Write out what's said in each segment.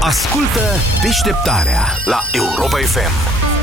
Ascultă deșteptarea la Europa FM.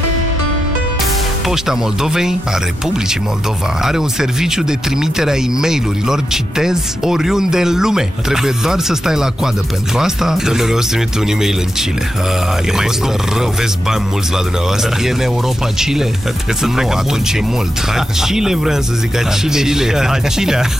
Poșta Moldovei, a Republicii Moldova, are un serviciu de trimitere a e mail citez, oriunde în lume. Trebuie doar să stai la coadă pentru asta. Domnule, o să trimit un e-mail în Chile. A, e mai costă rău. Vezi bani mulți la dumneavoastră? E în Europa Chile? să nu, atunci e mult. A Chile vreau să zic, a Chile. Chile. A Chile.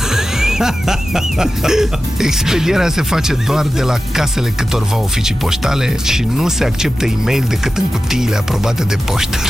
Expedierea se face doar de la casele câtorva oficii poștale și nu se acceptă e-mail decât în cutiile aprobate de poștă.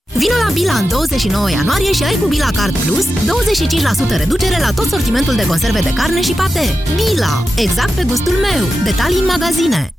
Vino la Bila în 29 ianuarie și ai cu Bila Card Plus 25% reducere la tot sortimentul de conserve de carne și pate. Bila, exact pe gustul meu. Detalii în magazine.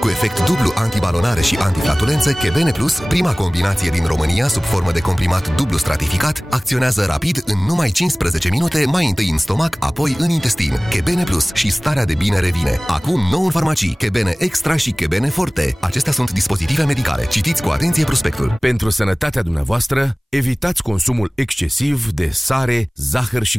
Cu efect dublu antibalonare și antiflatulență, Chebene Plus, prima combinație din România sub formă de comprimat dublu stratificat, acționează rapid în numai 15 minute, mai întâi în stomac, apoi în intestin. Chebene Plus și starea de bine revine. Acum nou în farmacii, Chebene Extra și Chebene Forte. Acestea sunt dispozitive medicale. Citiți cu atenție prospectul. Pentru sănătatea dumneavoastră, evitați consumul excesiv de sare, zahăr și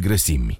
grăsimi.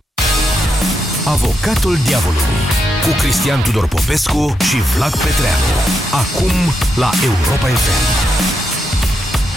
Avocatul diavolului cu Cristian Tudor Popescu și Vlad Petreanu. Acum la Europa FM.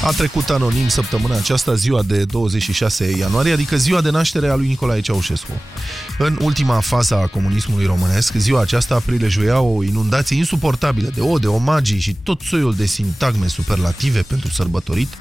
A trecut anonim săptămâna aceasta, ziua de 26 ianuarie, adică ziua de naștere a lui Nicolae Ceaușescu. În ultima fază a comunismului românesc, ziua aceasta prilejuia o inundație insuportabilă de ode, omagii și tot soiul de sintagme superlative pentru sărbătorit,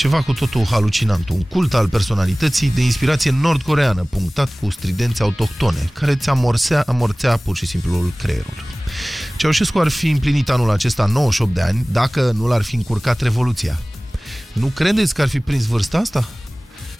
ceva cu totul halucinant, un cult al personalității de inspirație nord-coreană, punctat cu stridențe autohtone, care ți amorțea, amorțea pur și simplu creierul. Ceaușescu ar fi împlinit anul acesta 98 de ani dacă nu l-ar fi încurcat Revoluția. Nu credeți că ar fi prins vârsta asta?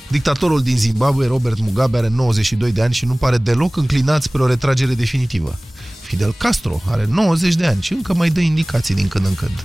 Dictatorul din Zimbabwe, Robert Mugabe, are 92 de ani și nu pare deloc înclinat spre o retragere definitivă. Fidel Castro are 90 de ani și încă mai dă indicații din când în când.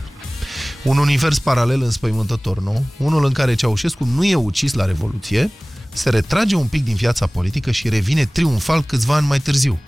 Un univers paralel înspăimântător, nu? Unul în care Ceaușescu nu e ucis la Revoluție, se retrage un pic din viața politică și revine triumfal câțiva ani mai târziu.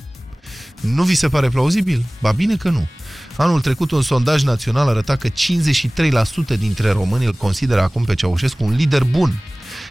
Nu vi se pare plauzibil? Ba bine că nu. Anul trecut un sondaj național arăta că 53% dintre români îl consideră acum pe Ceaușescu un lider bun,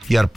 iar 43%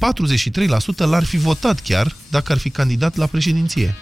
l-ar fi votat chiar dacă ar fi candidat la președinție.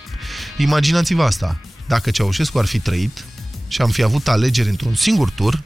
Imaginați-vă asta, dacă Ceaușescu ar fi trăit și am fi avut alegeri într-un singur tur,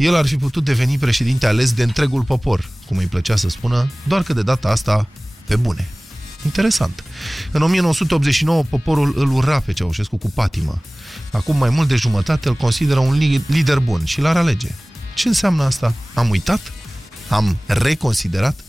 el ar fi putut deveni președinte ales de întregul popor, cum îi plăcea să spună, doar că de data asta pe bune. Interesant. În 1989 poporul îl ura pe Ceaușescu cu patimă. Acum mai mult de jumătate îl consideră un lider bun și l-ar alege. Ce înseamnă asta? Am uitat? Am reconsiderat?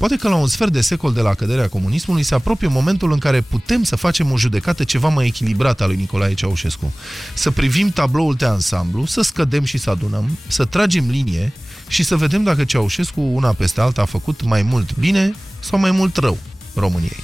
Poate că la un sfert de secol de la căderea comunismului se apropie momentul în care putem să facem o judecată ceva mai echilibrată a lui Nicolae Ceaușescu. Să privim tabloul de ansamblu, să scădem și să adunăm, să tragem linie și să vedem dacă Ceaușescu, una peste alta, a făcut mai mult bine sau mai mult rău României.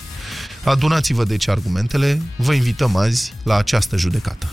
Adunați-vă deci argumentele, vă invităm azi la această judecată.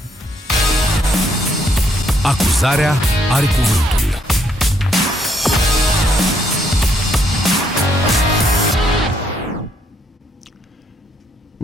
Acuzarea are cuvântul.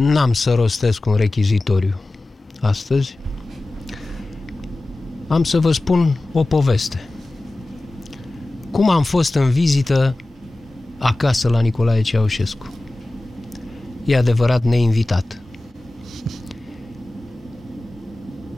N-am să rostesc un rechizitoriu astăzi. Am să vă spun o poveste. Cum am fost în vizită acasă la Nicolae Ceaușescu e adevărat neinvitat.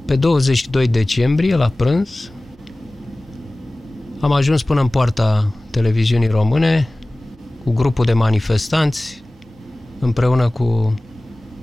Pe 22 decembrie, la prânz, am ajuns până în poarta televiziunii române cu grupul de manifestanți împreună cu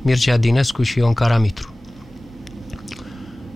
Mircea Dinescu și Ion Caramitru.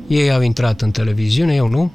Ei au intrat în televiziune, eu nu,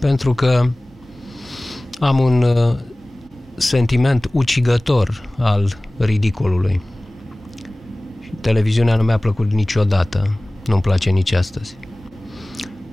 pentru că am un uh, sentiment ucigător al ridicolului televiziunea nu mi-a plăcut niciodată, nu-mi place nici astăzi.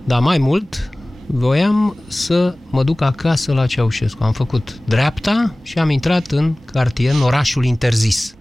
Dar mai mult, voiam să mă duc acasă la Ceaușescu. Am făcut dreapta și am intrat în cartier, în orașul interzis.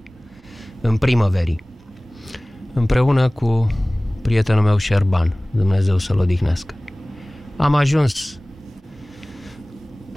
în primăverii, împreună cu prietenul meu Șerban, Dumnezeu să-l odihnească. Am ajuns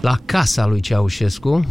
la casa lui Ceaușescu,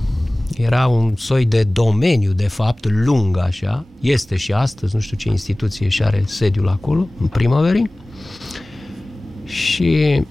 era un soi de domeniu, de fapt, lung așa, este și astăzi, nu știu ce instituție și are sediul acolo, în primăverii, și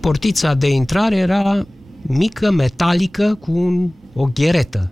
portița de intrare era mică, metalică, cu un, o gheretă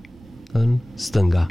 în stânga.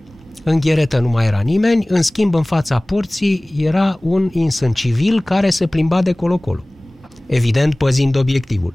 În gheretă nu mai era nimeni, în schimb în fața porții era un insân civil care se plimba de colo-colo, evident păzind obiectivul.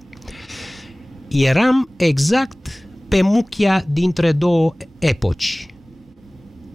Eram exact pe muchia dintre două epoci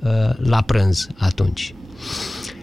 uh, la prânz atunci.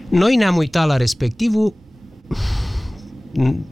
Noi ne-am uitat la respectivul,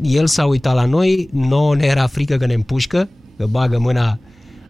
el s-a uitat la noi, nouă ne era frică că ne împușcă, că bagă mâna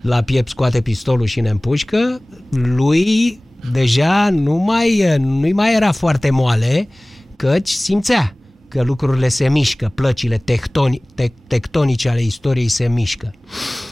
la piept, scoate pistolul și ne împușcă, lui deja nu mai, nu mai era foarte moale, căci simțea că lucrurile se mișcă, plăcile tectoni, te, tectonice ale istoriei se mișcă.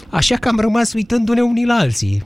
Așa că am rămas uitându-ne unii la alții.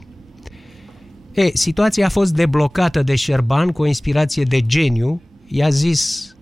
E, situația a fost deblocată de Șerban cu o inspirație de geniu. I-a zis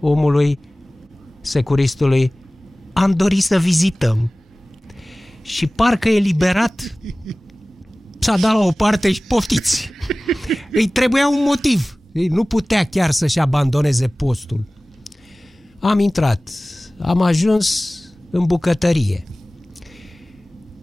omului, securistului, am dorit să vizităm. Și parcă eliberat s-a dat la o parte și poftiți. Îi trebuia un motiv. Nu putea chiar să-și abandoneze postul. Am intrat. Am ajuns în bucătărie.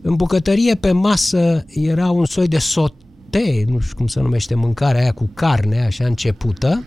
În bucătărie pe masă era un soi de sote, nu știu cum se numește mâncarea aia cu carne, așa începută,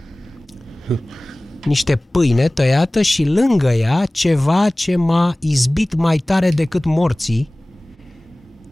niște pâine tăiată și lângă ea ceva ce m-a izbit mai tare decât morții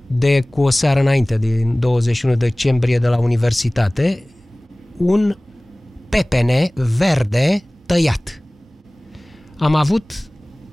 de cu o seară înainte, din 21 decembrie de la universitate, un pepene verde tăiat. Am avut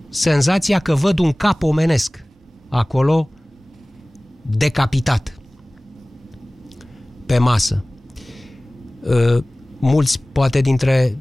senzația că văd un cap omenesc acolo decapitat pe masă. Uh, mulți, poate dintre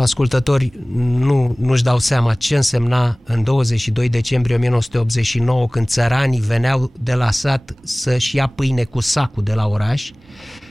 ascultători, nu, nu-și dau seama ce însemna în 22 decembrie 1989 când țăranii veneau de la sat să-și ia pâine cu sacul de la oraș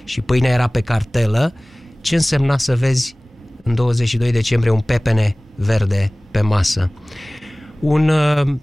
și pâinea era pe cartelă, ce însemna să vezi în 22 decembrie un pepene verde pe masă. Un uh,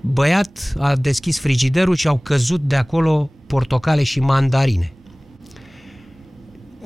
băiat a deschis frigiderul și au căzut de acolo portocale și mandarine.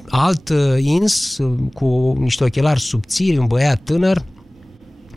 Alt uh, ins, uh, cu niște ochelari subțiri, un băiat tânăr,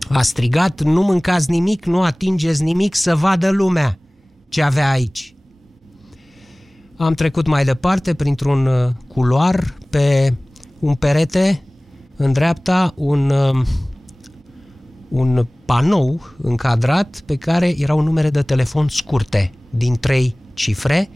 a strigat, nu mâncați nimic, nu atingeți nimic, să vadă lumea ce avea aici. Am trecut mai departe printr-un uh, culoar pe un perete în dreapta un, un panou încadrat pe care erau numere de telefon scurte din trei cifre,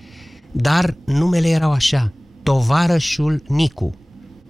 dar numele erau așa, tovarășul Nicu,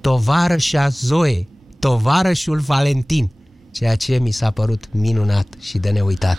tovarășa Zoe, tovarășul Valentin, ceea ce mi s-a părut minunat și de neuitat.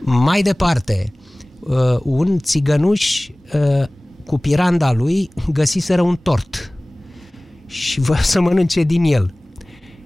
Mai departe, uh, un țigănuș uh, cu piranda lui găsiseră un tort și vrea să mănânce din el.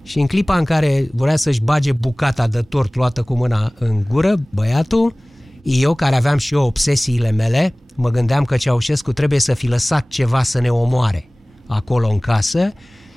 Și în clipa în care vrea să-și bage bucata de tort luată cu mâna în gură, băiatul, eu care aveam și eu obsesiile mele, mă gândeam că Ceaușescu trebuie să fi lăsat ceva să ne omoare acolo în casă,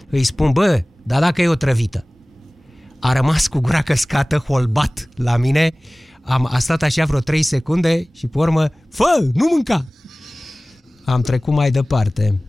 îi spun, bă, dar dacă e o trăvită. A rămas cu gura căscată, holbat la mine, am, a stat așa vreo 3 secunde și pe urmă, fă, nu mânca! Am trecut mai departe,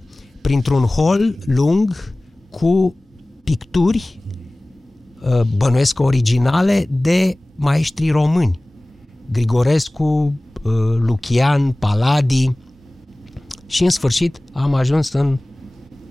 printr-un hol lung cu picturi Uh, bănuiesc originale de maestri români. Grigorescu, uh, Lucian, Paladi și în sfârșit am ajuns în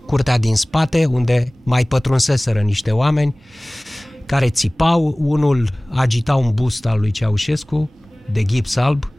curtea din spate unde mai pătrunseseră niște oameni care țipau, unul agita un bust al lui Ceaușescu de gips alb,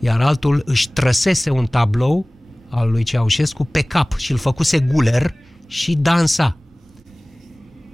iar altul își trăsese un tablou al lui Ceaușescu pe cap și îl făcuse guler și dansa.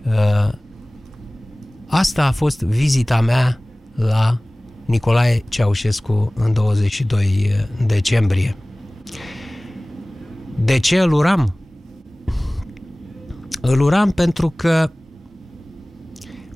Uh, Asta a fost vizita mea la Nicolae Ceaușescu în 22 decembrie. De ce îl uram? Îl uram pentru că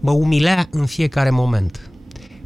mă umilea în fiecare moment.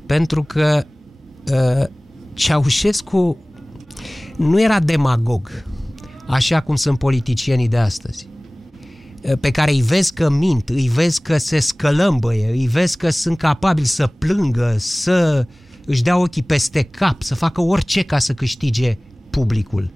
Pentru că uh, Ceaușescu nu era demagog, așa cum sunt politicienii de astăzi. pe care îi vezi că mint, îi vezi că se scălămbăie, îi vezi că sunt capabili să plângă, să își dea ochii peste cap, să facă orice ca să câștige publicul.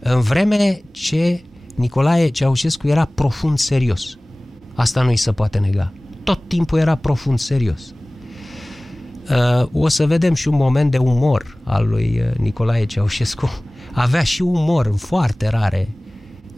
În vreme ce Nicolae Ceaușescu era profund serios. Asta nu îi se poate nega. Tot timpul era profund serios. Uh, o să vedem și un moment de umor al lui uh, Nicolae Ceaușescu. Avea și umor în foarte rare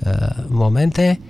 uh, momente.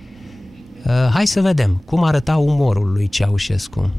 Hai să vedem cum arăta umorul lui Ceaușescu.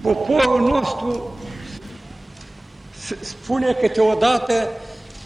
Poporul nostru spune câteodată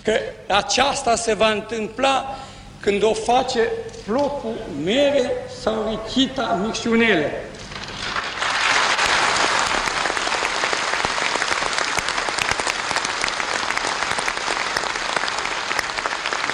că aceasta se va întâmpla când o face plopul mere sau richita micșunele.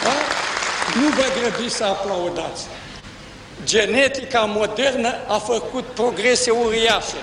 Da? Nu vă grăbiți să aplaudați. Genetica modernă a făcut progrese uriașe.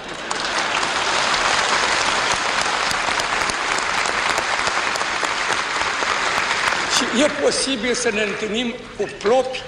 E posibil să ne întâlnim cu plopi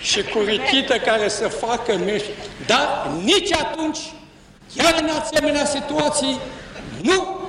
și cu richită care să facă mești. Dar nici atunci, chiar în asemenea situații, nu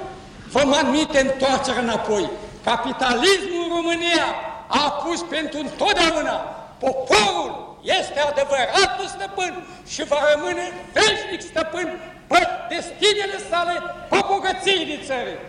vom admite întoarcerea înapoi. Capitalismul în România a pus pentru întotdeauna poporul este adevăratul stăpân și va rămâne veșnic stăpân pe destinele sale, pe bogățiile țării.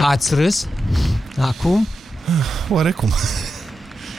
Ați râs? Acum? Oarecum.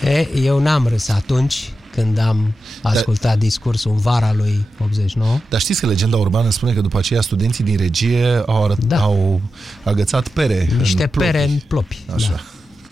E, eu n-am râs atunci când am ascultat Dar, discursul în vara lui 89. Dar știți că legenda urbană spune că după aceea studenții din regie au, arăt, da. au agățat pere Niște în pere plopi. în plopi. Așa.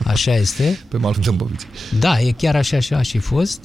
Da. Așa este. Pe malul Dâmboviței. Da, e chiar așa și a și fost.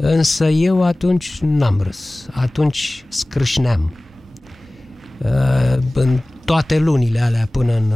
Însă eu atunci n-am râs. Atunci scrâșneam. Uh, în toate lunile alea până în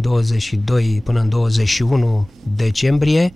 22, până în 21 decembrie,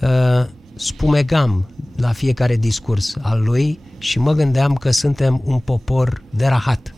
uh, spumegam la fiecare discurs al lui și mă gândeam că suntem un popor de rahat,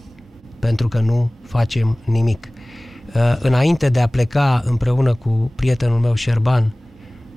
pentru că nu facem nimic. Uh, înainte de a pleca împreună cu prietenul meu Șerban,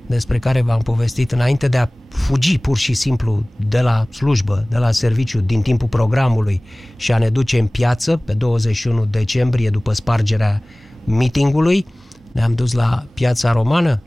despre care v-am povestit, înainte de a fugi pur și simplu de la slujbă, de la serviciu, din timpul programului și a ne duce în piață pe 21 decembrie după spargerea meetingului, ne-am dus la piața romană.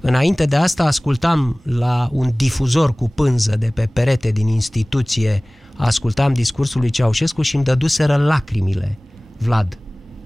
Înainte de asta ascultam la un difuzor cu pânză de pe perete din instituție, ascultam discursul lui Ceaușescu și îmi dăduseră lacrimile, Vlad,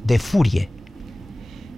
de furie,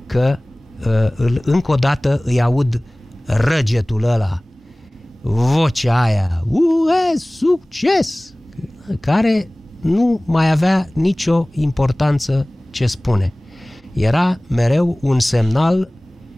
că uh, încă o dată îi aud răgetul ăla vocea aia, UE, succes, care nu mai avea nicio importanță ce spune. Era mereu un semnal,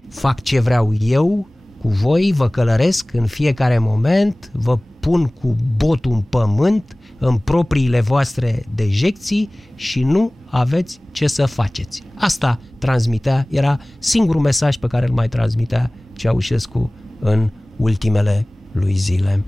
fac ce vreau eu, cu voi, vă călăresc în fiecare moment, vă pun cu botul în pământ, în propriile voastre dejecții și nu aveți ce să faceți. Asta transmitea, era singurul mesaj pe care îl mai transmitea Ceaușescu în ultimele lui zile.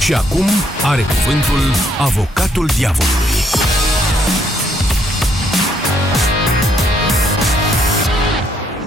Și acum are cuvântul avocatul diavolului.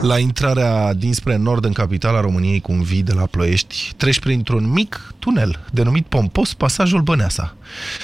La intrarea dinspre nord în capitala României, cum vii de la Ploiești, treci printr-un mic tunel, denumit pompos Pasajul Băneasa.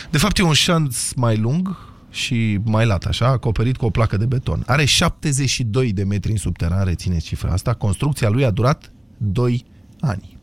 De fapt, e un șanț mai lung și mai lat, așa, acoperit cu o placă de beton. Are 72 de metri în subteran, rețineți cifra asta. Construcția lui a durat 2 ani.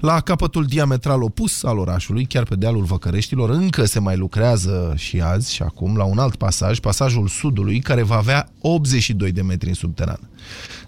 La capătul diametral opus al orașului, chiar pe dealul Văcăreștilor, încă se mai lucrează și azi și acum la un alt pasaj, pasajul sudului, care va avea 82 de metri în subteran.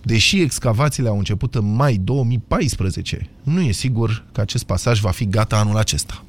Deși excavațiile au început în mai 2014, nu e sigur că acest pasaj va fi gata anul acesta.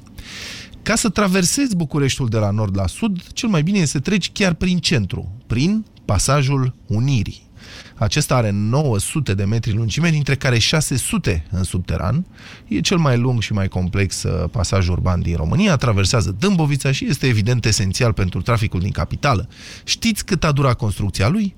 Ca să traversezi Bucureștiul de la nord la sud, cel mai bine este să treci chiar prin centru, prin pasajul Unirii. Acesta are 900 de metri lungime, dintre care 600 în subteran. E cel mai lung și mai complex uh, pasaj urban din România, traversează Dâmbovița și este evident esențial pentru traficul din capitală. Știți cât a durat construcția lui?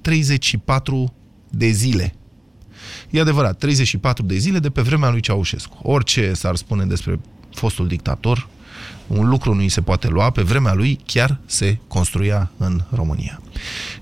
34 de zile. E adevărat, 34 de zile de pe vremea lui Ceaușescu. Orice s-ar spune despre fostul dictator, Un lucru nu îi se poate lua, pe vremea lui chiar se construia în România.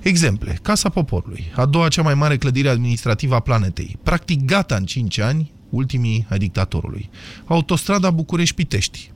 Exemple. Casa Poporului, a doua cea mai mare clădire administrativă a planetei, practic gata în 5 ani, ultimii ai dictatorului. Autostrada București-Pitești,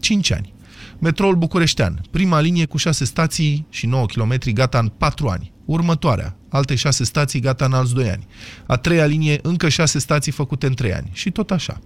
5 ani. Metroul Bucureștean, prima linie cu 6 stații și 9 km gata în 4 ani. Următoarea, alte 6 stații gata în alți 2 ani. A treia linie, încă 6 stații făcute în 3 ani. Și tot așa.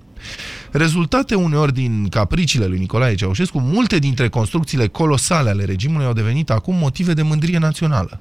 Rezultate uneori din capriciile lui Nicolae Ceaușescu, multe dintre construcțiile colosale ale regimului au devenit acum motive de mândrie națională.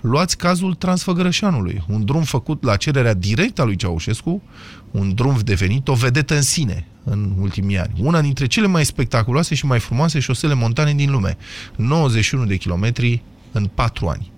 Luați cazul Transfăgărășanului, un drum făcut la cererea directă a lui Ceaușescu, un drum devenit o vedetă în sine în ultimii ani. Una dintre cele mai spectaculoase și mai frumoase șosele montane din lume. 91 de kilometri în 4 ani.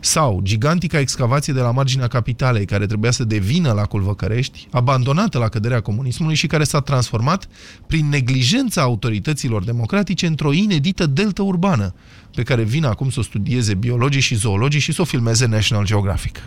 Sau gigantica excavație de la marginea capitalei, care trebuia să devină la Culvăcărești, abandonată la căderea comunismului și care s-a transformat prin neglijența autorităților democratice într-o inedită delta urbană, pe care vin acum să o studieze biologii și zoologii și să o filmeze National Geographic.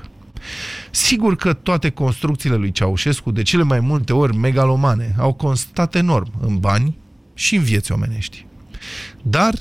Sigur că toate construcțiile lui Ceaușescu, de cele mai multe ori megalomane, au constat enorm în bani și în vieți omenești. Dar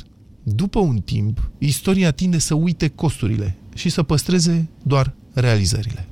după un timp, istoria tinde să uite costurile și să păstreze doar realizările.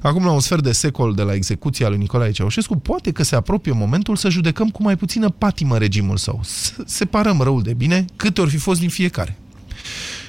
Acum, la un sfert de secol de la execuția lui Nicolae Ceaușescu, poate că se apropie momentul să judecăm cu mai puțină patimă regimul său. Să separăm răul de bine, câte ori fi fost din fiecare.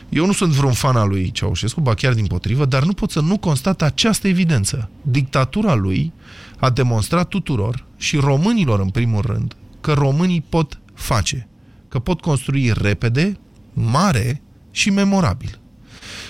Eu nu sunt vreun fan al lui Ceaușescu, ba chiar din potrivă, dar nu pot să nu constat această evidență. Dictatura lui a demonstrat tuturor și românilor în primul rând că românii pot face că pot construi repede, mare și memorabil.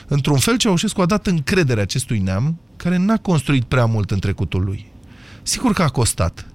Într-un fel, Ceaușescu a dat încredere acestui neam, care n-a construit prea mult în trecutul lui. Sigur că a costat,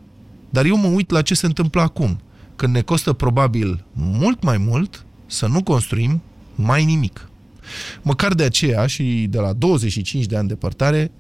dar eu mă uit la ce se întâmplă acum, când ne costă probabil mult mai mult să nu construim mai nimic. Măcar de aceea și de la 25 de ani de părtare,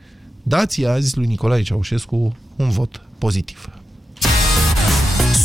dați azi lui Nicolae Ceaușescu un vot pozitiv.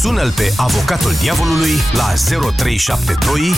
Sună-l pe avocatul diavolului la 0372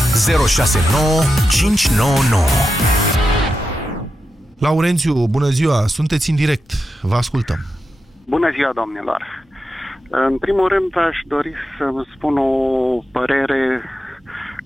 069 599. Laurențiu, bună ziua! Sunteți în direct. Vă ascultăm. Bună ziua, domnilor! În primul rând, aș dori să vă spun o părere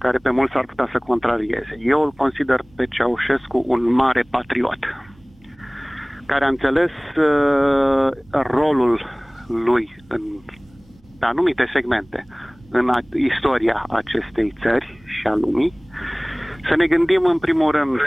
care pe mulți ar putea să contrarieze. Eu îl consider pe Ceaușescu un mare patriot, care a înțeles uh, rolul lui în pe anumite segmente în istoria acestei țări și a lumii, să ne gândim în primul rând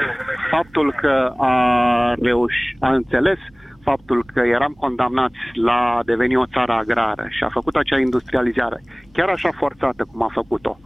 faptul că a reușit, a înțeles faptul că eram condamnați la a deveni o țară agrară și a făcut acea industrializare, chiar așa forțată cum a făcut-o,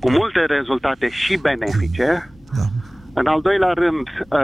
cu multe rezultate și benefice, da. În al doilea rând, uh,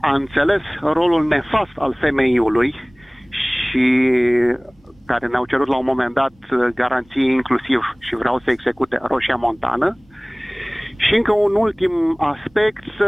a înțeles rolul nefast al femeiului și care ne-au cerut la un moment dat uh, garanții inclusiv și vreau să execute Roșia Montană. Și încă un ultim aspect, uh,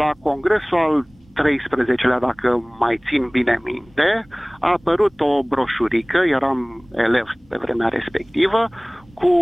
la congresul al 13-lea, dacă mai țin bine minte, a apărut o broșurică, eram elev pe vremea respectivă, cu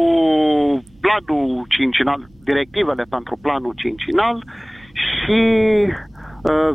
planul cincinal, directivele pentru planul cincinal și Uh,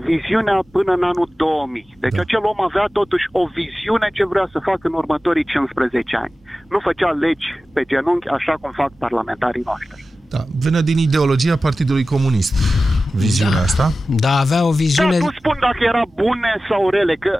viziunea până în anul 2000. Deci da. acel om avea totuși o viziune ce vrea să facă în următorii 15 ani. Nu făcea legi pe genunchi așa cum fac parlamentarii noștri. Da, vine din ideologia Partidului Comunist, viziunea da. asta. Da, avea o viziune... Da, nu spun dacă era bune sau rele, că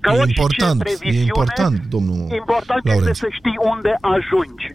ca e important, e important, domnul Important Laurenț. este să știi unde ajungi.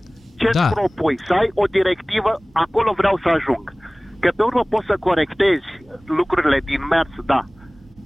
Ce da. propui? Să ai o directivă, acolo vreau să ajung. Că pe urmă poți să corectezi lucrurile din mers, da.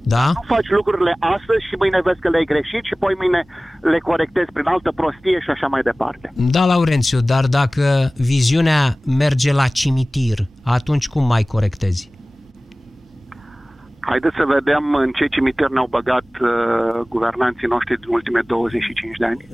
Da? Nu faci lucrurile astăzi și mâine vezi că le-ai greșit și poi mâine le corectezi prin altă prostie și așa mai departe. Da, Laurențiu, dar dacă viziunea merge la cimitir, atunci cum mai corectezi? Haideți să vedem în ce cimitir ne-au băgat uh, guvernanții noștri din ultime 25 de ani.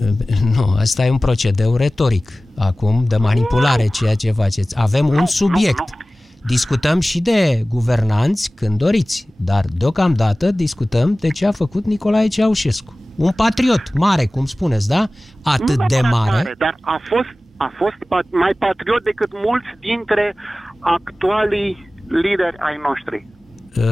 Nu, asta e un procedeu retoric acum de manipulare ceea ce faceți. Avem nu, un subiect. Nu, nu. Discutăm și de guvernanți când doriți, dar deocamdată discutăm de ce a făcut Nicolae Ceaușescu. Un patriot mare, cum spuneți, da? Atât nu de mare. mare. Dar a fost, a fost mai patriot decât mulți dintre actualii lideri ai noștri.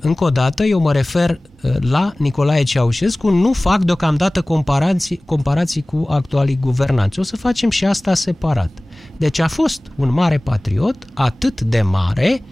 Încă o dată, eu mă refer la Nicolae Ceaușescu, nu fac deocamdată comparații, comparații cu actualii guvernanți. O să facem și asta separat. Deci a fost un mare patriot, atât de mare,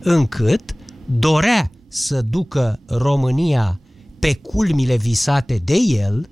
încât dorea să ducă România pe culmile visate de el,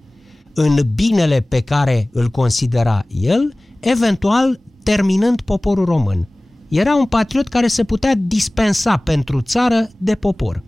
în binele pe care îl considera el, eventual terminând poporul român. Era un patriot care se putea dispensa pentru țară de popor.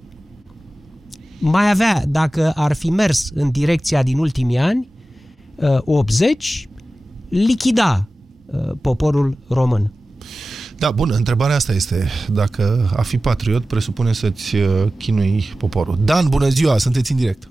Mai avea, dacă ar fi mers în direcția din ultimii ani, 80, uh, lichida uh, poporul român. Da, bun, întrebarea asta este, dacă a fi patriot presupune să-ți uh, chinui poporul. Dan, bună ziua, sunteți în direct.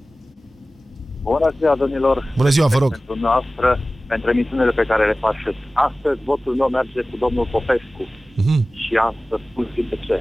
Bună ziua, domnilor. Bună ziua, vă rog. Pentru noastră, pentru emisiunile pe care le faceți. Astăzi votul meu merge cu domnul Popescu. Mm-hmm. Și asta spun și de ce.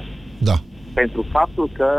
Da. Pentru faptul că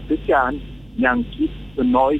atâția ani ne-a închis în noi,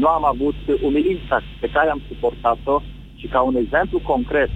nu am avut umilința pe care am suportat-o și ca un exemplu concret,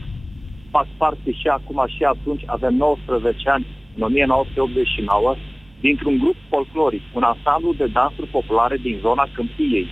fac parte și acum și atunci, avem 19 ani, în 1989, dintr-un grup folcloric, un ansamblu de dansuri populare din zona Câmpiei.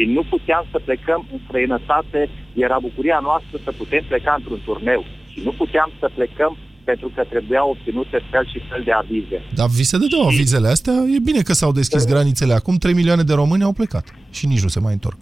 Și nu puteam să plecăm în străinătate, era bucuria noastră să putem pleca într-un turneu. Și nu puteam să plecăm pentru că trebuia obținute fel și fel de avize. Dar vi se dădeau și... avizele astea? E bine că s-au deschis de... granițele acum, 3 milioane de români au plecat și nici nu se mai întorc.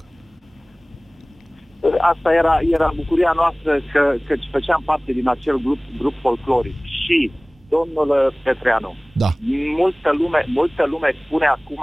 Asta era, era bucuria noastră că, că făceam parte din acel grup, grup folcloric. Și domnul Petreanu, da. multă, lume, multă lume spune acum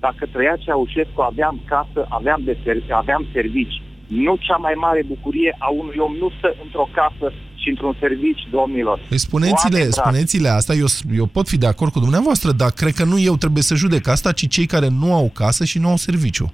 dacă trăia Ceaușescu, aveam casă, aveam, de ser- aveam servici. Nu cea mai mare bucurie a unui om nu stă într-o casă și într-un servici, domnilor. Păi spuneți-le, spuneți-le asta, eu, eu pot fi de acord cu dumneavoastră, dar cred că nu eu trebuie să judec asta, ci cei care nu au casă și nu au serviciu.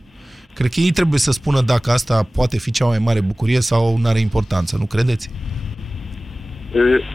Cred că ei trebuie să spună dacă asta poate fi cea mai mare bucurie sau nu are importanță, nu credeți?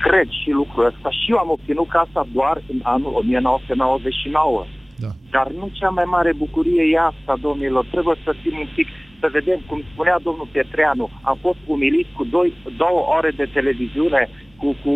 Cred și lucrul ăsta. Și eu am obținut casa doar în anul 1999. Da. Dar nu cea mai mare bucurie e asta, domnilor. Trebuie să fim un pic, să vedem, cum spunea domnul Petreanu, am fost umilit cu doi, două ore de televiziune, cu, cu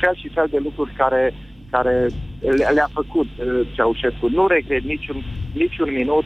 fel și fel de lucruri care, care le-a făcut uh, Ceaușescu. Nu regret niciun, niciun minut.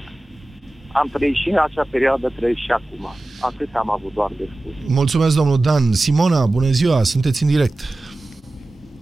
Am trăit și în acea perioadă, trăit și acum. Atât am avut doar de spus. Mulțumesc, domnul Dan. Simona, bună ziua, sunteți în direct.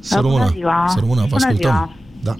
Să rămână. Bună ziua. Să rămână, vă bună ascultăm. Ziua. Da.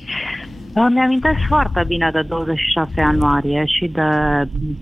Îmi amintesc foarte bine de 26 ianuarie și de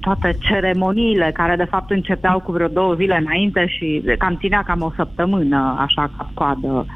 toate ceremoniile care de fapt începeau cu vreo două zile înainte și cam ținea cam o săptămână așa ca coadă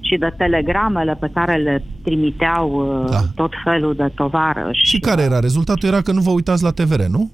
și de telegramele pe care le trimiteau da. tot felul de tovarăși. Și care era? Rezultatul era că nu vă uitați la TVR, nu?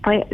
Păi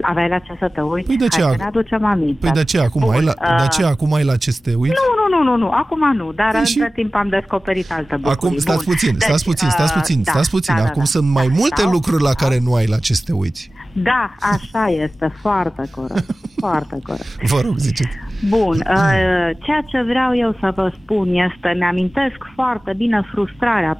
aveai la ce să te uiți? Păi de ce? Hai ne aducem aminte. Păi de ce acum, Bun, ai la, uh, de ce acum ai la ce să te uiți? Nu, nu, nu, nu, nu. acum nu, dar păi între și... timp am descoperit altă bucurii. Acum stați Bun. puțin, stați deci, puțin, stați puțin, uh, stați puțin. Da, acum da, sunt da, mai multe da, lucruri la care nu ai la ce să te uiți. Da, așa este, foarte corect, foarte corect. Vă rog, ziceți. Bun, uh, ceea ce vreau eu să vă spun este, mi-amintesc foarte bine frustrarea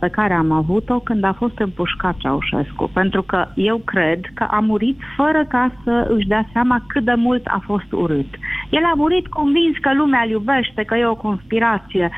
pe care am avut-o când a fost împușcat Ceaușescu, pentru că eu cred că a murit fără ca să își dea seama cât de mult a fost urât. El a murit convins că lumea îl iubește, că e o conspirație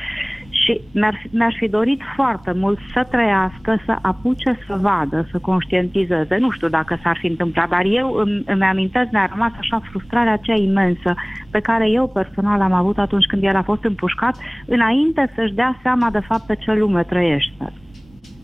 și mi-ar, mi-aș fi dorit foarte mult să trăiască, să apuce să vadă, să conștientizeze. Nu știu dacă s-ar fi întâmplat, dar eu îmi, îmi amintesc, mi-a rămas așa frustrarea aceea imensă pe care eu personal am avut atunci când el a fost împușcat, înainte să-și dea seama de fapt pe ce lume trăiește.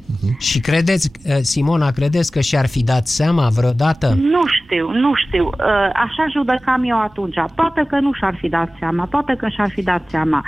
Mhm. Și credeți, eh, Simona, credeți că și-ar fi dat seama vreodată? Nu știu, nu știu. Eh, așa judecam eu atunci. Poate că nu și-ar fi dat seama, poate că și-ar fi dat seama.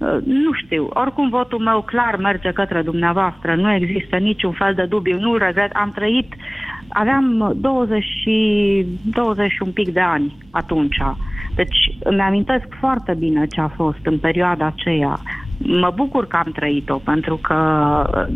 Uh, nu știu, oricum votul meu clar merge către dumneavoastră, nu există niciun fel de dubiu, nu regret, am trăit, aveam 20 și, 20 și un pic de ani atunci. Deci îmi amintesc foarte bine ce a fost în perioada aceea. Mă bucur că am trăit-o, pentru că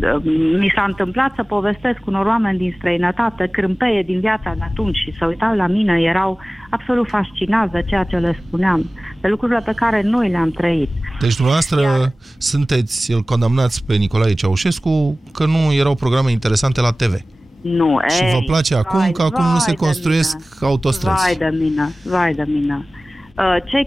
uh, mi s-a întâmplat să povestesc unor oameni din străinătate crâmpeie din viața de atunci și să uitau la mine, erau absolut fascinați de ceea ce le spuneam, de lucrurile pe care noi le-am trăit. Deci dumneavoastră Iar... sunteți, îl condamnați pe Nicolae Ceaușescu că nu erau programe interesante la TV. Nu, Și ei, vă place acum vai, că acum nu se construiesc mine. autostrăzi. Vai de mine, vai de mine. Uh, cei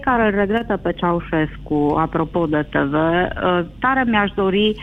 care îl regretă pe Ceaușescu, apropo de TV, uh, tare mi-aș dori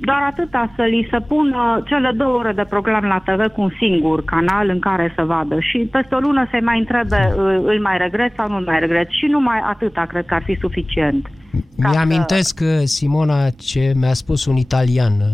doar atâta să li se pună cele două ore de program la TV cu un singur canal în care să vadă și peste o lună să-i mai întrebe îl îl mai regret sau nu mai regret și numai atâta cred că ar fi suficient. Mi-amintesc, uh, Simona, ce mi-a spus un italian uh,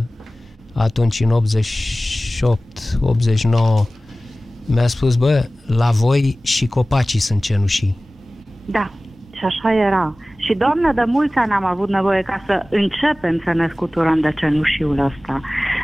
atunci în 88, 89. Mi-a spus, bă, la voi și copacii sunt cenușii. Da, și așa era. Și, Doamne, de mulți ani am avut nevoie ca să începem să ne scuturăm de cenușiul ăsta.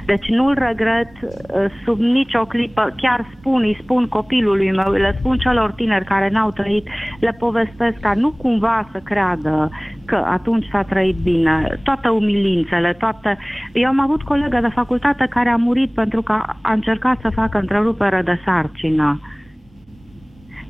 Deci nu-l regret uh, sub nicio clipă. Chiar spun, îi spun copilului meu, le spun celor tineri care n-au trăit, le povestesc ca nu cumva să creadă că atunci s-a trăit bine. Toate umilințele, toate... Eu am avut colegă de facultate care a murit pentru că a încercat să facă întrerupere de sarcină.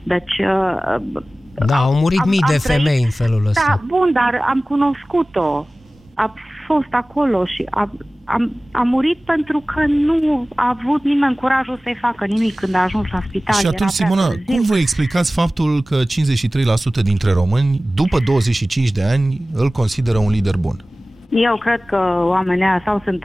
Deci, uh, Da, au murit am- mii am de trăit- femei în felul ăsta. da, bun, dar am cunoscut-o. A fost acolo și a, am, a murit pentru că nu a avut nimeni curajul să-i facă nimic când a ajuns la spital. Și Era atunci, prea Simona, târziu. cum vă explicați faptul că 53% dintre români, după 25 de ani, îl consideră un lider bun? Eu cred că oamenii ăia sau sunt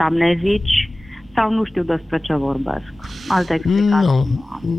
amnezici sau nu știu despre ce vorbesc. Alte explicații. Nu,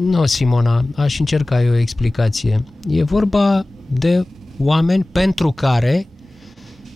nu, Simona, aș încerca eu o explicație. E vorba de oameni pentru care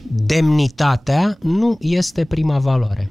demnitatea nu este prima valoare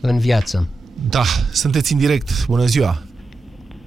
în viață. Da, sunteți în direct. Bună ziua!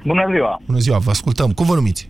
Bună ziua! Bună ziua, vă ascultăm. Cum vă numiți?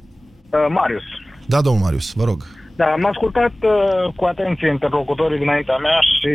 Uh, Marius. Da, domnul Marius, vă rog. Da, am ascultat uh, cu atenție interlocutorii dinaintea mea și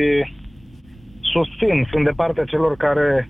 susțin, sunt de partea celor care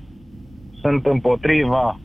sunt împotriva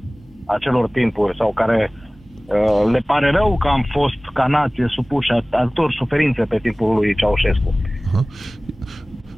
acelor timpuri sau care uh, le pare rău că am fost ca nație supuși a- altor suferințe pe timpul lui Ceaușescu.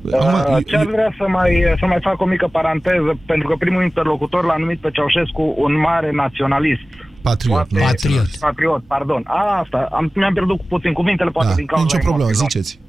Uh, ce ar vrea să mai, să mai fac o mică paranteză, pentru că primul interlocutor l-a numit pe Ceaușescu un mare naționalist. Patriot. Poate- Patriot. Patriot, pardon. A, asta, am, mi-am pierdut puțin cuvintele, poate Da, din cauza nicio problemă, emoțiilor. ziceți.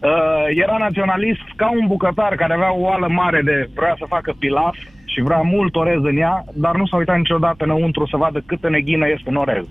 Uh, era naționalist ca un bucătar care avea o oală mare de vrea să facă pilaf și vrea mult orez în ea, dar nu s-a uitat niciodată înăuntru să vadă câtă neghină este în orez.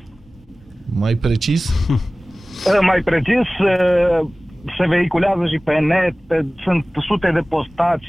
Mai precis? Uh, mai precis, uh, se vehiculează și pe net, pe, sunt sute de postați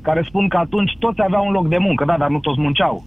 care spun că atunci toți aveau un loc de muncă, da, dar nu toți munceau.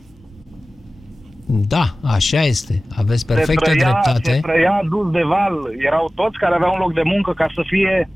Da, așa este. Aveți perfectă se trăia, dreptate. Se trăia dus de val, erau toți care aveau un loc de muncă ca să fie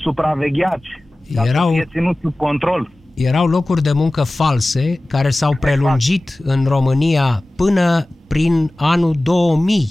supravegheați, ca Erau- să fie ținut sub control. Erau locuri de muncă false care s-au prelungit în România până prin anul 2000.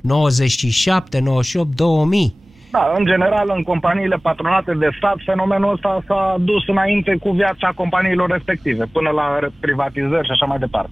97, 98, 2000. Da, în general, în companiile patronate de stat, fenomenul ăsta s-a dus înainte cu viața companiilor respective, până la privatizări și așa mai departe.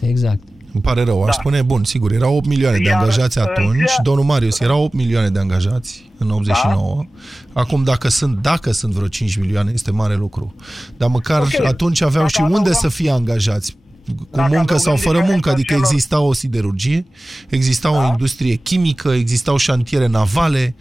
Exact. Îmi pare rău, aș Da. spune, bun, sigur, erau 8 milioane de Iar, angajați în atunci, ziua- domnul Marius, erau 8 milioane de angajați în 89. Acum, dacă sunt, dacă sunt vreo 5 milioane, este mare lucru. Dar măcar Ok. atunci aveau Dacă și unde adăugăm- să fie angajați cu Dacă muncă sau adăugăm fără muncă, diferența adică celor- exista o siderurgie, exista o industrie chimică, existau șantiere navale,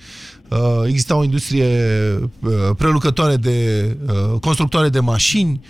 uh, exista o industrie uh, prelucătoare de uh, constructoare de mașini,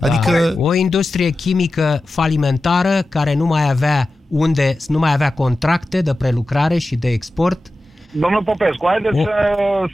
adică Da. O industrie chimică falimentară care nu mai avea unde, nu mai avea contracte de prelucrare și de export. Domnul Popescu, haideți O- să,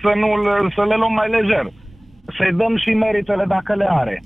să, nu, să le luăm mai lejer. Să-i dăm și meritele dacă le are.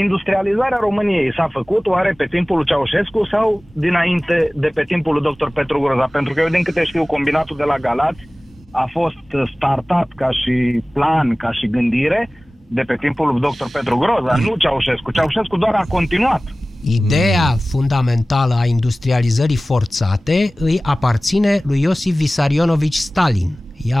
Industrializarea României s-a făcut oare pe timpul lui Ceaușescu sau dinainte de pe timpul lui dr. Petru Groza? Pentru că eu din câte știu, combinatul de la Galați a fost startat ca și plan, ca și gândire de pe timpul lui dr. Petru Groza, nu Ceaușescu. Ceaușescu doar a continuat. Ideea fundamentală a industrializării forțate îi aparține lui Iosif Vissarionovici Stalin. Ea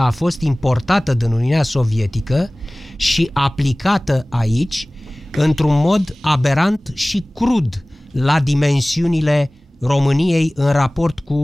a fost importată din Uniunea Sovietică și aplicată aici într-un mod aberant și crud la dimensiunile României în raport cu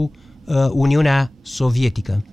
uh, Uniunea Sovietică.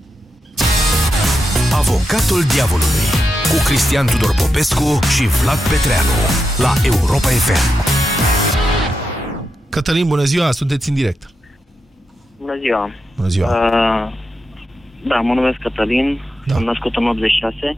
Avocatul diavolului cu Cristian Tudor Popescu și Vlad Petreanu la Europa FM. Cătălin, bună ziua, sunteți în direct. Bună ziua. Bună ziua. Uh, da, mă numesc Cătălin, da. am născut în 86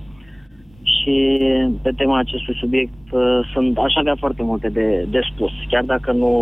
și pe tema acestui subiect uh, sunt, aș avea foarte multe de, de spus, chiar dacă nu,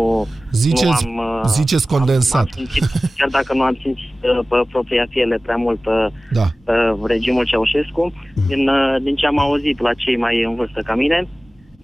Ziceți, nu am... uh, ziceți condensat. Am simțit, chiar dacă nu am simțit uh, pe propria piele prea mult uh, Da. uh, regimul Ceaușescu, din, uh, din ce am auzit la cei mai în vârstă ca mine,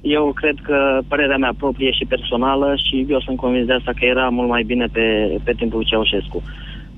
eu cred că părerea mea proprie și personală și eu sunt convins de asta că era mult mai bine pe, pe timpul lui Ceaușescu.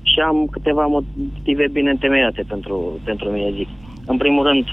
Și am câteva motive bine întemeiate pentru, pentru mine, zic. În primul rând,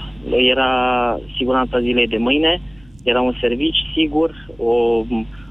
era siguranța zilei de mâine, era un servici sigur, o,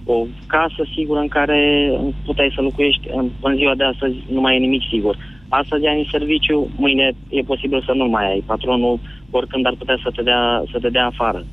o casă sigură în care puteai să locuiești. În, în ziua de astăzi nu mai e nimic sigur. Astăzi ai în serviciu, mâine e posibil să nu mai ai. Patronul oricând ar putea să te dea, să te dea afară.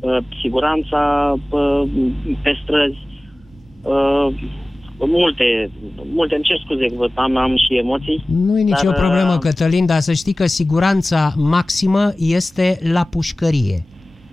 Uh, siguranța uh, pe străzi, uh, multe, multe, îmi cer scuze că am, am și emoții. Nu e nicio dar, problemă, Cătălin, dar să știi că siguranța maximă este la pușcărie.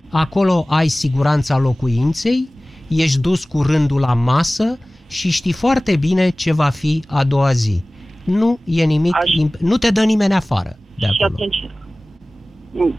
Acolo ai siguranța locuinței, ești dus cu rândul la masă și știi foarte bine ce va fi a doua zi. Nu e nimic, Aș... nu te dă nimeni afară de și acolo. atunci,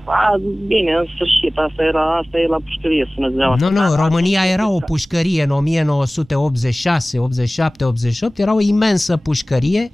a, bine, în sfârșit, asta era, asta e la pușcărie, spuneți Nu, dumneavoastră. nu, România era o pușcărie în 1986, 87, 88, era o imensă pușcărie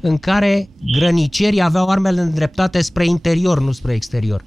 în care grănicerii aveau armele îndreptate spre interior, nu spre exterior.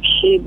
Și,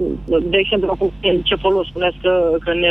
de exemplu, acum, ce folos spuneați că, că ne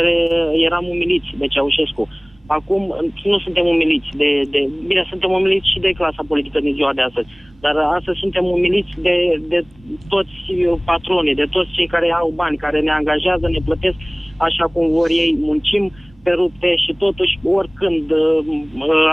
eram umiliți de Ceaușescu. Acum nu suntem umiliți de, de... Bine, suntem umiliți și de clasa politică din ziua de astăzi, dar astăzi suntem umiliți de, de toți patronii, de toți cei care au bani, care ne angajează, ne plătesc așa cum vor ei, muncim pe rupte și totuși oricând uh,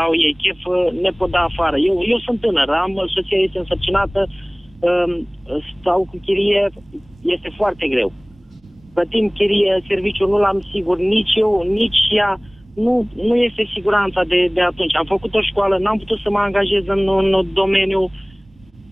au ei chef, uh, ne pot da afară. Eu, eu sunt tânăr, am, soția este însărcinată, uh, stau cu chirie, este foarte greu. Plătim chirie, serviciul nu l-am sigur, nici eu, nici ea, nu, nu este siguranța de, de atunci. Am făcut o școală, n-am putut să mă angajez în un domeniu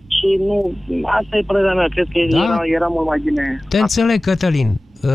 și nu, asta e părerea mea, cred că Da? era, era mult mai bine. Te înțeleg, Cătălin. Uh,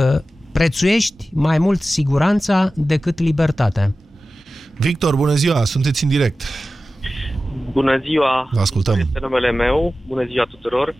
Prețuiești mai mult siguranța decât libertatea. Victor, bună ziua, sunteți în direct. Bună ziua! Vă ascultăm. Este numele meu. Bună ziua tuturor!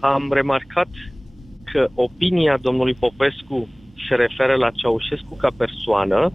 Am remarcat că opinia domnului Popescu se referă la Ceaușescu ca persoană,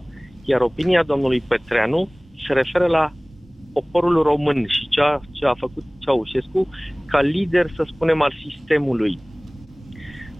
iar opinia domnului Petreanu se referă la poporul român și ceea ce a făcut Ceaușescu ca lider, să spunem, al sistemului.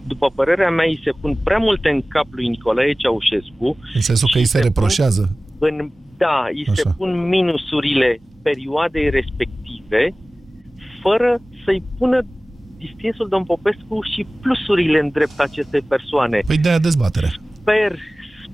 După părerea mea, îi se pun prea multe în cap lui Nicolae Ceaușescu. În sensul că îi se reproșează. În, da, îi se Așa. pun minusurile perioadei respective, fără să-i pună distinsul domn Popescu și plusurile în drept acestei persoane. Păi de-aia dezbatere. Sper,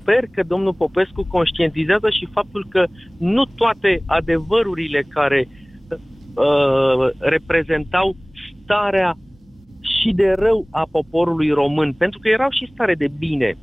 sper că domnul Popescu conștientizează și faptul că nu toate adevărurile care uh, reprezentau starea și de rău a poporului român, pentru că erau și stare de bine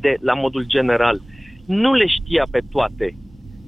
de, la modul general. Nu le știa pe toate.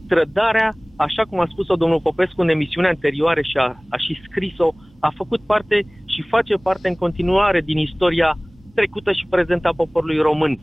Trădarea, așa cum a spus-o domnul Popescu în emisiunea anterioară și a, a și scris-o, a făcut parte și face parte în continuare din istoria trecută și prezentă a poporului român.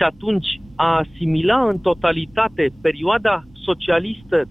Și atunci a asimila în totalitate perioada socialistă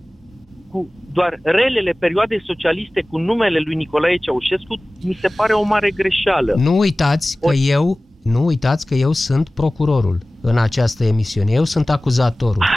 cu doar relele perioadei socialiste cu numele lui Nicolae Ceaușescu, mi se pare o mare greșeală. Nu uitați că eu, nu uitați că eu sunt procurorul în această emisiune. Eu sunt acuzatorul.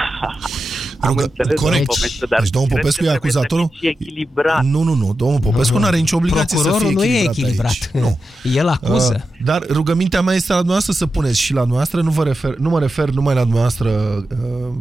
Am înțeles, corect. domnul Popescu, dar Deci domnul cred Popescu că e trebuie să acuzatorul? fie echilibrat. Nu, nu, nu. Domnul Popescu nu are nicio obligație să Procurorul fie nu e echilibrat. echilibrat. Aici. Nu. El acuză. Uh, dar rugămintea mea este la dumneavoastră să puneți și la dumneavoastră, nu, vă refer, nu mă refer numai la dumneavoastră, uh,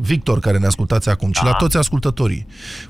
Victor, care ne ascultați acum, ci la toți ascultătorii.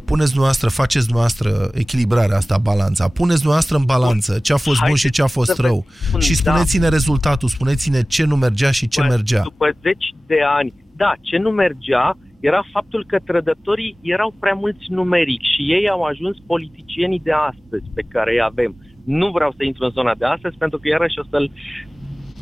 Puneți dumneavoastră, faceți dumneavoastră echilibrarea asta, balanța. Puneți dumneavoastră în balanță ce a fost bun Haideți și ce a fost să vă rău. spun, și da. spuneți-ne rezultatul, spuneți-ne ce nu mergea și ce După- mergea. După zeci de ani, da, ce nu mergea era faptul că trădătorii erau prea mulți numeric și ei au ajuns politicienii de astăzi pe care îi avem. Nu vreau să intru în zona de astăzi pentru că iarăși o să-l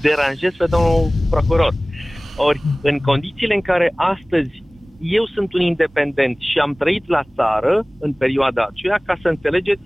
deranjez pe domnul procuror. Ori, în condițiile în care astăzi eu sunt un independent și am trăit la țară în perioada aceea, ca să înțelegeți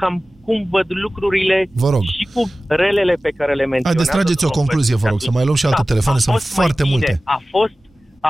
cam cum văd lucrurile Vă rog. și cu relele pe care le menționează. Haideți, trageți o domnul concluzie, vă rog, să mai luăm și alte Da, telefoane, a sunt fost mai foarte bine, multe. A fost,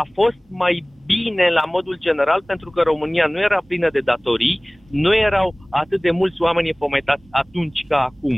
a fost mai bine la modul general pentru că România nu era plină de datorii, nu erau atât de mulți oameni fometați atunci ca acum.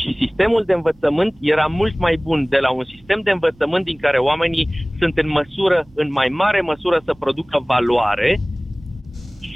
Și sistemul de învățământ era mult mai bun de la un sistem de învățământ din care oamenii sunt în măsură, în mai mare măsură să producă valoare,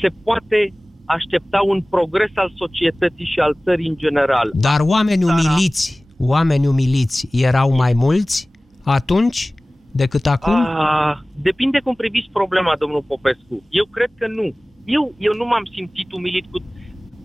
se poate aștepta un progres al societății și al țării în general. Dar oameni umiliți, oameni umiliți erau mai mulți atunci decât acum? A, depinde cum priviți problema, domnul Popescu. Eu cred că nu. Eu, eu nu m-am simțit umilit cu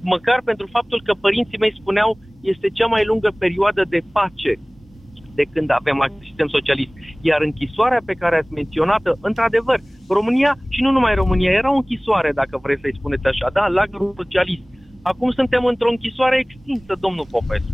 măcar pentru faptul că părinții mei spuneau este cea mai lungă perioadă de pace de când avem acest sistem socialist. Iar închisoarea pe care ați menționat-o, într-adevăr, România și nu numai România, era o închisoare, dacă vreți să-i spuneți așa, da, lagărul socialist. Acum suntem într-o închisoare extinsă, domnul Popescu.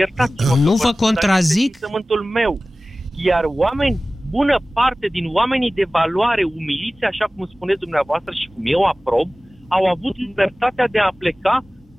Iertați-mă. Nu vă contrazic. Dar meu. Iar oameni, bună parte din oamenii de valoare umiliți, așa cum spuneți dumneavoastră și cum eu aprob, au avut libertatea de a pleca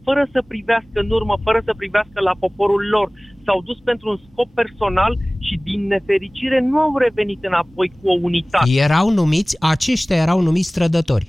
fără să privească în urmă, fără să privească la poporul lor. S-au dus pentru un scop personal și din nefericire nu au revenit înapoi cu o unitate. Erau numiți, aceștia erau numiți strădători.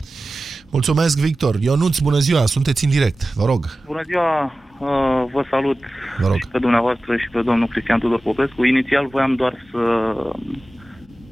Mulțumesc, Victor. Ionuț, bună ziua, sunteți în direct, vă rog. Bună ziua, uh, vă salut vă rog. și pe dumneavoastră și pe domnul Cristian Tudor Popescu. Inițial voiam doar să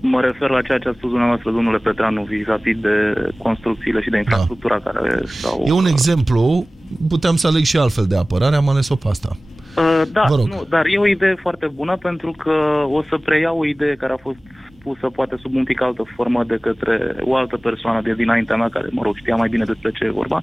mă refer la ceea ce a spus dumneavoastră, domnule Petreanu, vis-a-vis de construcțiile și de infrastructura da. care s-au... E un exemplu, puteam să aleg și altfel de apărare, am ales-o pe asta. Uh, da, Vă rog. Nu, dar e o idee foarte bună pentru că o să preiau o idee care a fost pusă poate sub un pic altă formă de către o altă persoană de dinaintea mea care, mă rog, știa mai bine despre ce e vorba,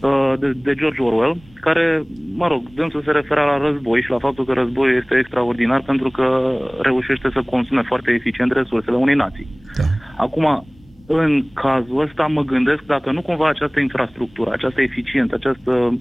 uh, de, de George Orwell, care, mă rog, dânsul se referea la război și la faptul că războiul este extraordinar pentru că reușește să consume foarte eficient resursele unei nații. Da. Acum, în cazul ăsta mă gândesc dacă nu cumva această infrastructură, această eficiență, această,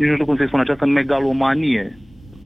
nici nu știu cum să spun, această megalomanie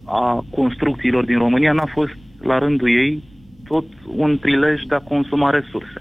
a construcțiilor din România n-a fost la rândul ei tot un prilej de a consuma resurse.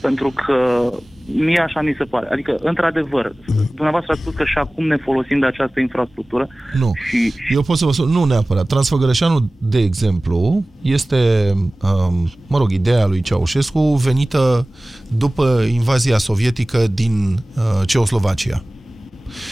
Pentru că mie așa mi se pare. Adică, într-adevăr, dumneavoastră ați spus că și acum ne folosim de această infrastructură. Nu. Și... Eu pot să vă spun, nu neapărat. Transfăgărășanu, de exemplu, este, um, mă rog, ideea lui Ceaușescu venită după invazia sovietică din uh, Ceoslovacia.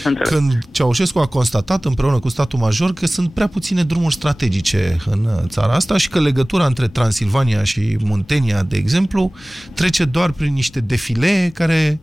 Înțeleg. Când Ceaușescu a constatat împreună cu statul major că sunt prea puține drumuri strategice în uh, țara asta și că legătura între Transilvania și Muntenia, de exemplu, trece doar prin niște defilee care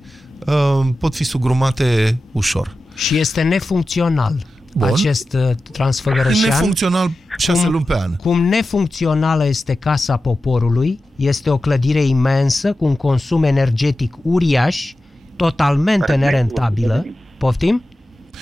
uh, pot fi sugrumate ușor. Și este nefuncțional. Bun. acest uh, transfăgărășean. Nefuncțional șase cum, luni pe an. Cum nefuncțională este Casa Poporului, este o clădire imensă, cu un consum energetic uriaș, totalmente nerentabilă. Poftim?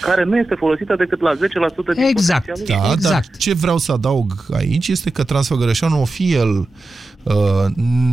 care nu este folosită decât la 10% din exact, da, exact. Dar ce vreau să adaug aici este că Transfăgărășanul o fi el uh,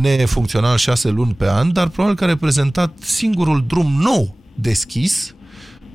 nefuncțional 6 luni pe an, dar probabil că a reprezentat singurul drum nou deschis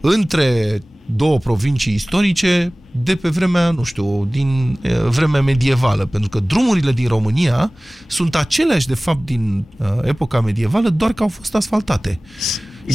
între două provincii istorice de pe vremea, nu știu, din uh, vremea medievală, pentru că drumurile din România sunt aceleași, de fapt, din uh, epoca medievală, doar că au fost asfaltate.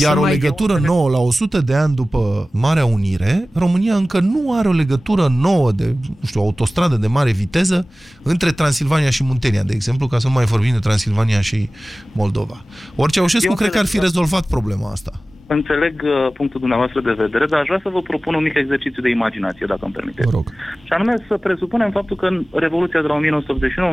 Iar o legătură nouă la 100 de ani după Marea Unire, România încă nu are o legătură nouă de, nu știu, autostradă de mare viteză între Transilvania și Muntenia, de exemplu, ca să nu mai vorbim de Transilvania și Moldova. Orice Ceaușescu cred că ar fi rezolvat problema asta. Înțeleg uh, punctul dumneavoastră de vedere, dar aș vrea să vă propun un mic exercițiu de imaginație, dacă îmi permiteți. Vă rog. Și anume să presupunem faptul că în Revoluția de la 1989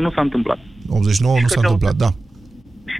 nu s-a întâmplat. 89 nu s-a întâmplat, da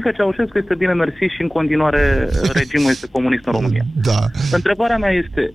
și că Ceaușescu este bine mersi și în continuare regimul este comunist în România. Da. Întrebarea mea este,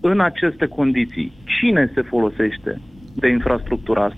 în aceste condiții, cine se folosește de infrastructura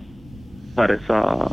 care s-a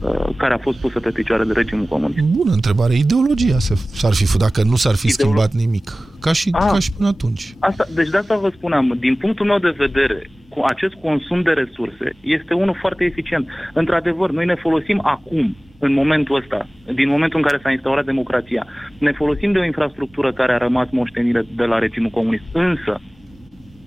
uh, care a fost pusă pe picioare de regimul comunist. Bună întrebare. Ideologia s-ar fi făcut, dacă nu s-ar fi Ideolo... schimbat nimic. Ca și, A, ca și până atunci. Asta, deci de asta vă spuneam, din punctul meu de vedere, cu acest consum de resurse este unul foarte eficient. Într-adevăr, noi ne folosim acum în momentul ăsta, din momentul în care s-a instaurat democrația, ne folosim de o infrastructură care a rămas moștenire de la regimul comunist. Însă,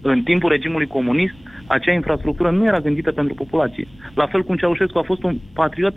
în timpul regimului comunist, acea infrastructură nu era gândită pentru populație. La fel cum Ceaușescu a fost un patriot,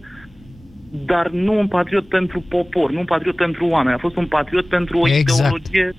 dar nu un patriot pentru popor, nu un patriot pentru oameni, a fost un patriot pentru o exact. ideologie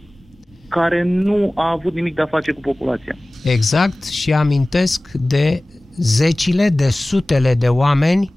care nu a avut nimic de a face cu populația. Exact, și amintesc de zecile, de sutele de oameni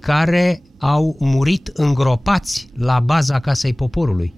care au murit îngropați la baza Casei Poporului.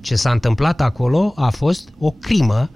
Ce s-a întâmplat acolo a fost o crimă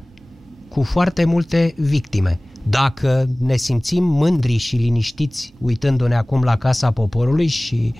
cu foarte multe victime. Dacă ne simțim mândri și liniștiți uitându-ne acum la Casa Poporului și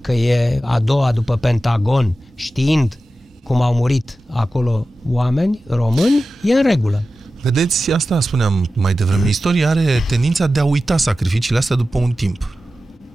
că e a doua după Pentagon, știind cum au murit acolo oameni români, e în regulă. Vedeți, asta spuneam mai devreme. Istoria are tendința de a uita sacrificiile astea după un timp.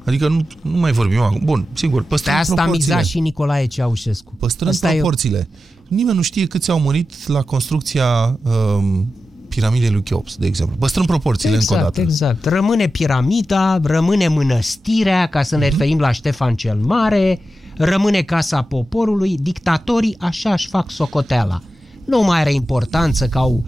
Adică nu, nu mai vorbim acum. Bun, sigur, păstrăm Pe asta a proporțiile. mizat și Nicolae Ceaușescu. Păstrăm Asta e- proporțiile. Nimeni nu știe câți au murit la construcția um, piramidei lui Cheops, de exemplu. Păstrăm proporțiile Exact, încă o dată. exact. Rămâne piramida, rămâne mănăstirea, ca să ne Mhm. referim la Ștefan cel Mare, rămâne Casa Poporului, dictatorii așa își fac socoteala. Nu mai are importanță că au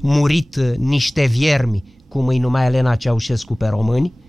murit uh, niște viermi, cum îi numea Elena Ceaușescu pe români, Uh,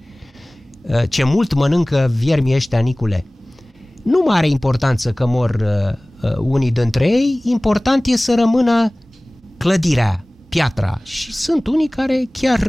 ce mult mănâncă viermii ăștia, Nicule. Nu mai are importanță că mor uh, uh, unii dintre ei, important e să rămână clădirea, piatra. Și sunt unii care chiar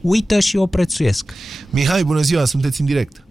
uită și o prețuiesc. Mihai, bună ziua, sunteți în direct.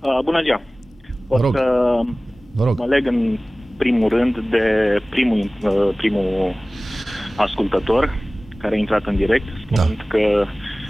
Uh, bună ziua! O Vă rog. să Vă rog. mă leg în primul rând de primul, uh, primul ascultător care a intrat în direct, spunând da. că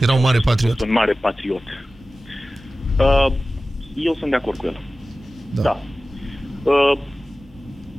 Era un mare patriot. un mare patriot. Uh, eu sunt de acord cu el. Da. da. Uh,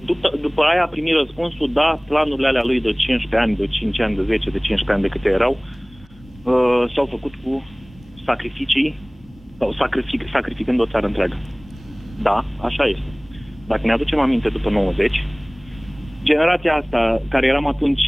după, după aia a primit răspunsul, da, planurile alea lui de 15 ani, de 5 ani, de 10, de 15 ani, de câte erau, uh, s-au făcut cu sacrificii sau sacrific, sacrificând o țară întreagă. Da, așa este. Dacă ne aducem aminte după 90, generația asta, care eram atunci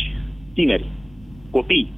tineri, copii,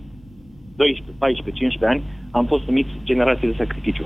12, 14, 15 ani, am fost numiți generație de sacrificiu.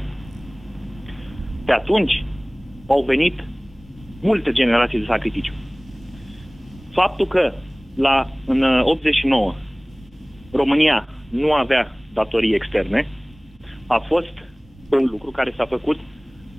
De atunci au venit multe generații de sacrificiu. Faptul că la, în uh, 89 România nu avea datorii externe a fost un lucru care s-a făcut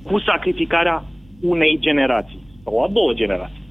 cu sacrificarea unei generații sau a două generații.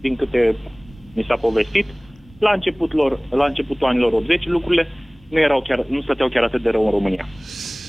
Din câte mi s-a povestit, la, început lor, la începutul anilor 80 lucrurile nu, erau chiar, nu stăteau chiar atât de rău în România.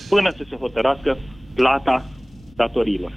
Până să se hotărască plata datoriilor.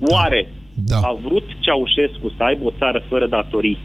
Oare da. a vrut Ceaușescu să aibă o țară fără datorii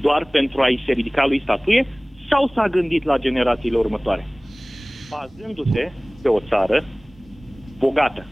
doar pentru a-i se ridica lui statuie sau s-a gândit la generațiile următoare? Bazându-se pe o țară bogată.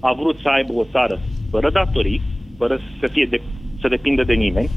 A vrut să aibă o țară fără datorii, fără să, fie de, să depindă de nimeni,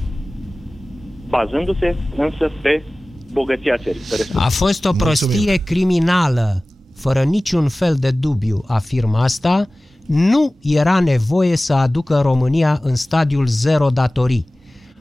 bazându-se însă pe bogăția țării. pe resurse. A fost o prostie criminală, fără niciun fel de dubiu, afirm asta. Nu era nevoie să aducă România în stadiul zero datorii.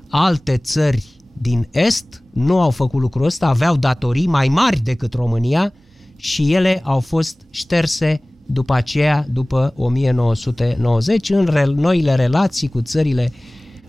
Alte țări din Est nu au făcut lucrul ăsta, aveau datorii mai mari decât România și ele au fost șterse după aceea, după 1990, în re- noile relații cu țările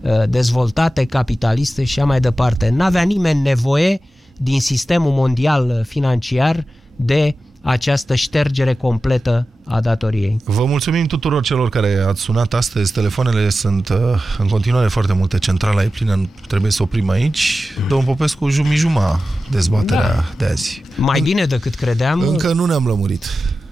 uh, dezvoltate, capitaliste și așa mai departe. N-avea nimeni nevoie din sistemul mondial uh, financiar de această ștergere completă a datoriei. Vă mulțumim tuturor celor care ați sunat astăzi. Telefoanele sunt uh, în continuare foarte multe. Centrala e plină, trebuie să oprim aici. Domnul Popescu, jumijuma dezbaterea da. de azi. Mai bine decât credeam. Încă nu ne-am lămurit.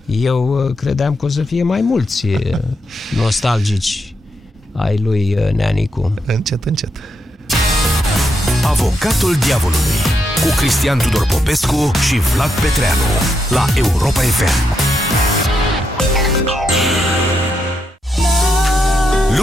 Eu uh, credeam că o să fie mai mulți uh, nostalgici ai lui uh, Neanicu. Încet, încet. Avocatul diavolului cu Cristian Tudor Popescu și Vlad Petreanu la Europa FM.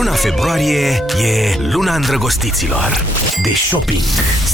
Luna februarie e luna îndrăgostiților. De shopping.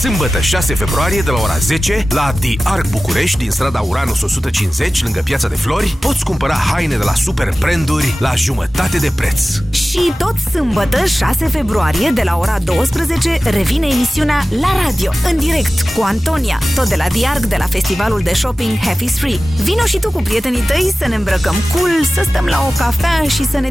Sâmbătă 6 februarie de la ora 10 la The Arc București din strada Uranus 150 lângă Piața de Flori poți cumpăra haine de la super branduri la jumătate de preț. Și tot sâmbătă, 6 februarie, de la ora 12, revine emisiunea La Radio, în direct cu Antonia, tot de la Diarg, de la festivalul de shopping Happy Free. Vino și tu cu prietenii tăi să ne îmbrăcăm cool, să stăm la o cafea și să ne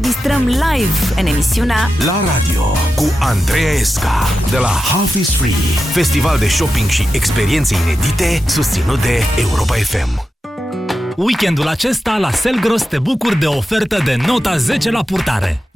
distrăm live în emisiunea La radio cu Andreea Esca de la Half is Free, festival de shopping și experiențe inedite susținut de Europa FM. Weekendul acesta la Selgros te bucuri de o ofertă de nota 10 la purtare.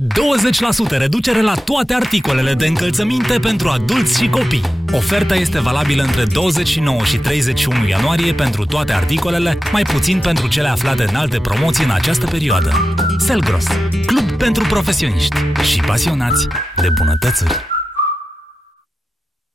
20% reducere la toate articolele de încălțăminte pentru adulți și copii. Oferta este valabilă între 29 și 31 ianuarie pentru toate articolele, mai puțin pentru cele aflate în alte promoții în această perioadă. Selgros, club pentru profesioniști și pasionați de bunătățuri.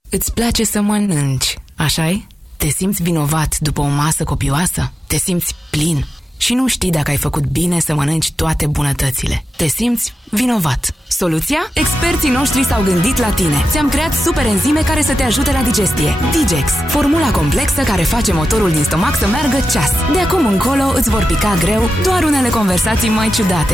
Îți place să mănânci, așa -i? Te simți vinovat după o masă copioasă? Te simți plin? și nu știi dacă ai făcut bine să mănânci toate bunătățile. Te simți vinovat. Soluția? Experții noștri s-au gândit la tine. Ți-am creat super enzime care să te ajute la digestie. Digex, formula complexă care face motorul din stomac să meargă ceas. De acum încolo îți vor pica greu doar unele conversații mai ciudate.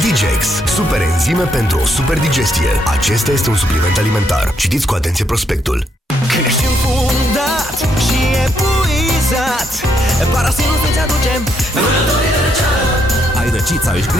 Digex, super enzime pentru o super digestie. Acesta este un supliment alimentar. Citiți cu atenție prospectul. Când ești înfundat și epuizat Parasinul să-ți aducem Vânătorii de răceală Ai răcit sau ești grip